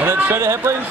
And then straight ahead, please.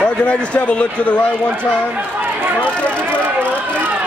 Mark, can I just have a look to the right one time? Mark, can I just have a look, please?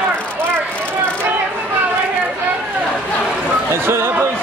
And straight ahead, please.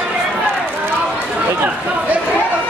Thank you.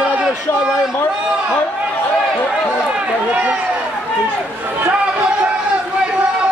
Can I get a shot right here? Mark? Mark? Mark, can I get right here, please? Please.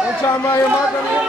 One time right here, Mark.